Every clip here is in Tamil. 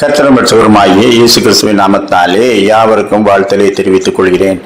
கர்த்தரும் மற்றவருமாகிய இயேசு கிறிஸ்துவின் நாமத்தாலே யாவருக்கும் வாழ்த்தலை தெரிவித்துக் கொள்கிறேன்.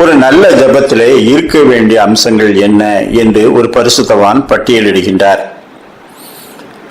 ஒரு நல்ல ஜபத்திலே இருக்க வேண்டிய அம்சங்கள் என்ன என்று ஒரு பரிசுத்தவான் பட்டியலிடுகின்றார்.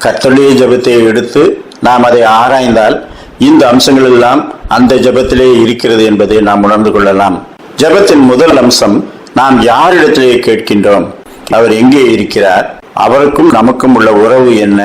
கர்த்தருடைய ஜெபத்தை எடுத்து நாம் அதை ஆராய்ந்தால் இந்த அம்சங்கள் எல்லாம் அந்த ஜபத்திலே இருக்கிறது என்பதை நாம் உணர்ந்து கொள்ளலாம். ஜெபத்தின் முதல் அம்சம் நாம் யாரிடத்திலே கேட்கின்றோம்? அவர் எங்கே இருக்கிறார்? அவருக்கும் நமக்கும் உள்ள உறவு என்ன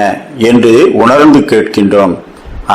என்று உணர்ந்து கேட்கின்றோம்.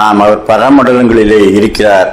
ஆம் அவர் பரமண்டலங்களிலே இருக்கிறார்.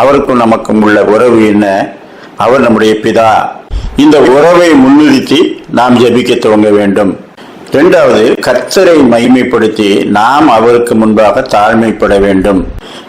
அவருக்கும் நமக்கும் உள்ள உறவு என்ன? அவர் நம்முடைய பிதா. இந்த உறவை முன்னிறுத்தி நாம் ஜபிக்க துவங்க வேண்டும். இரண்டாவது கர்த்தரை மகிமைப்படுத்தி நாம் அவருக்கு முன்பாக தாழ்மைப்பட வேண்டும்.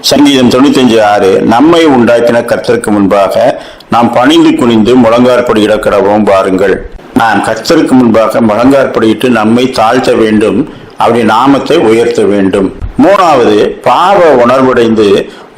சங்கீதம் தொண்ணூத்தஞ்சு ஆறு நம்மை உண்டாக்கின கர்த்தருக்கு முன்பாக நாம் பணிந்து குனிந்து முழங்காற்படியிட இடக்கிறவும் பாருங்கள் நாம் கர்த்தருக்கு முன்பாக முழங்காற்படியிட்டு நம்மை தாழ்த்த வேண்டும். அவருடைய நாமத்தை உயர்த்த வேண்டும். மூணாவது பாவ உணர்வடைந்து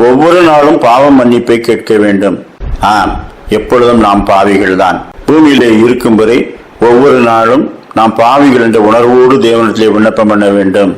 ஒவ்வொரு நாளும் பாவ மன்னிப்பை கேட்க வேண்டும். ஆம் எப்பொழுதும் நாம் பாவிகள் தான் பூமியிலே இருக்கும் வரை ஒவ்வொரு நாளும் நாம் பாவிகள் என்ற உணர்வோடு தேவனத்திலே விண்ணப்பம் பண்ண வேண்டும்.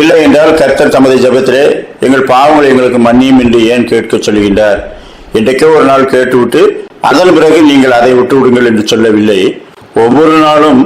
இல்லை என்றால் கர்த்தர் தமது ஜெபத்திலே எங்கள் பாவங்களை எங்களுக்கு மன்னியும் என்று ஏன் கேட்க சொல்கின்றார் இன்றைக்கே ஒரு நாள் கேட்டுவிட்டு அதன் பிறகு நீங்கள் அதை விட்டு விடுங்கள் என்று சொல்லவில்லை. ஒவ்வொரு நாளும்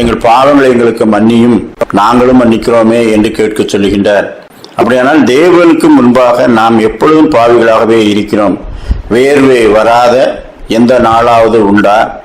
எங்கள் பாவங்களை எங்களுக்கு மன்னியும். நாங்களும் மன்னிக்கிறோமே என்று கேட்க சொல்லுகின்றார். அப்படியானால் தேவனுக்கு முன்பாக நாம் எப்பொழுதும் பாவிகளாகவே இருக்கிறோம். வேர்வை வராத எந்த நாளாவது உண்டா?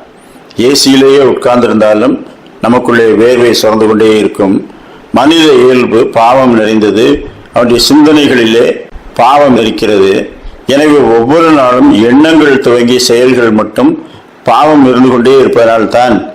ஏசியிலேயே உட்கார்ந்திருந்தாலும் நமக்குள்ளே வேர்வை சுரந்து கொண்டே இருக்கும். மனித இயல்பு பாவம் நிறைந்தது. அவருடைய சிந்தனைகளிலே பாவம் இருக்கிறது. எனவே ஒவ்வொரு நாளும் எண்ணங்கள் துவங்கி செயல்கள் மட்டும் பாவம் இருந்து கொண்டே இருப்பதனால் தான்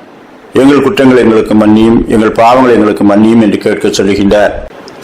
எங்கள் குற்றங்கள் எங்களுக்கு மன்னியும் எங்கள் பாவங்கள் எங்களுக்கு மன்னியும் என்று கேட்க சொல்லுகின்றார்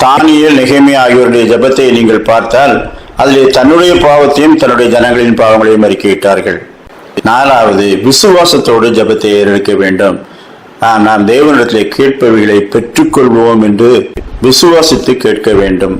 தானியல் நெகைமை ஆகியோருடைய ஜெபத்தை நீங்கள் பார்த்தால் அதிலே தன்னுடைய பாவத்தையும் தன்னுடைய ஜனங்களின் பாவங்களையும் அறிக்கையிட்டார்கள். நாலாவது விசுவாசத்தோடு ஜெபத்தை ஏறெடுக்க வேண்டும். நாம் தேவனிடத்தில் கேட்பவைகளை பெற்றுக்கொள்வோம் என்று விசுவாசித்து கேட்க வேண்டும்.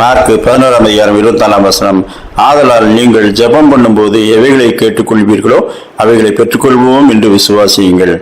மார்க் பதினோராம் அதிகாரம் இருபத்தி நாலாம் வசனம் ஆதலால் நீங்கள் ஜெபம் பண்ணும்போது எவைகளை கேட்டுக்கொள்வீர்களோ அவைகளை பெற்றுக்கொள்வோம் என்று விசுவாசியுங்கள்.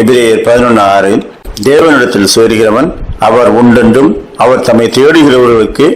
எபிரேயர் பதினொன்று ஆறு தேவனிடத்தில் சேருகிறவன் அவர் உண்டென்றும் அவர் தம்மை தேடுகிறவர்களுக்கு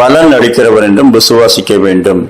பலன் அளிக்கிறவர் என்றும் விசுவாசிக்க வேண்டும்.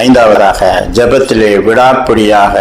ஐந்தாவதாக ஜெபத்திலே விடாப்பிடியாக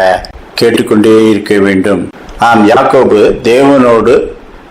கேட்டுக்கொண்டே இருக்க வேண்டும். ஆம் யாக்கோபு தேவனோடு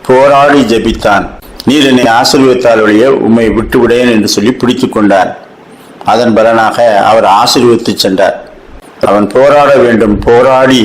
போராடி ஜெபித்தான். நீர் என்னை ஆசீர்வதித்தால் வழியே உம்மை விட்டுவிடேன் என்று சொல்லி பிடித்து கொண்டான் அதன் பலனாக அவர் ஆசீர்வதித்து சென்றார். அவன் போராட வேண்டும் போராடி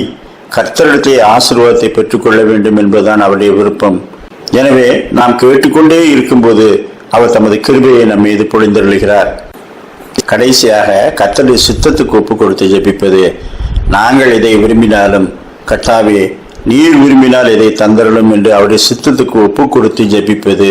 கர்த்தரிடத்தை ஆசீர்வாதத்தை பெற்றுக்கொள்ள வேண்டும் என்பதுதான் அவருடைய விருப்பம். எனவே நாம் கேட்டுக்கொண்டே இருக்கும்போது அவர் தமது கிருபையை நம் மீது பொழிந்தருளுகிறார் கடைசியாக கர்த்தருடைய சித்தத்துக்கு ஒப்பு கொடுத்து ஜெபிப்பது நாங்கள் இதை விரும்பினாலும் கட்டாவே நீர் விரும்பினால் இதை தந்தரலும் என்று அவருடைய சித்தத்துக்கு ஒப்பு கொடுத்து ஜெபிப்பது.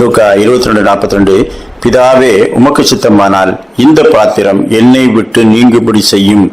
லூக்கா இருபத்தி ரெண்டு நாற்பத்தி ரெண்டு பிதாவே உமக்கு சித்தமானால் இந்த பாத்திரம் என்னை விட்டு நீங்கும்படி செய்யும்.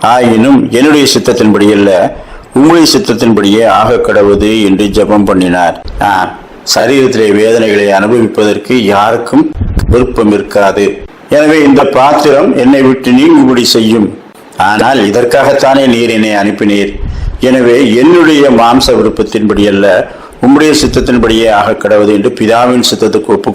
ஆயினும் என்னுடைய சித்தத்தின்படி அல்ல உங்களுடைய சித்தத்தின்படியே ஆக கடவுது என்று ஜெபம் பண்ணினார். ஆஹ் சரீரத்திலே வேதனைகளை அனுபவிப்பதற்கு யாருக்கும் விருப்பம் இருக்காது. எனவே இந்த பாத்திரம் என்னை விட்டு நீங்கும்படி செய்யும். ஆனால் இதற்காகத்தானே நீர் என்னை அனுப்பினீர். எனவே என்னுடைய மாம்ச விருப்பத்தின்படி அல்ல உம்முடைய சித்தத்தின்படியே ஆக கிடவது என்று பிதாவின் சித்தத்துக்கு ஒப்புக்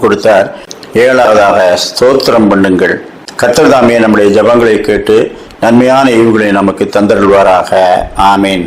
கொடுத்தார் ஏழாவதாக ஸ்தோத்திரம் பண்ணுங்கள். கத்தர்தாமே நம்முடைய ஜபங்களை கேட்டு நன்மையான ஈவுகளை நமக்கு தந்தருள்வாராக. ஆமேன்.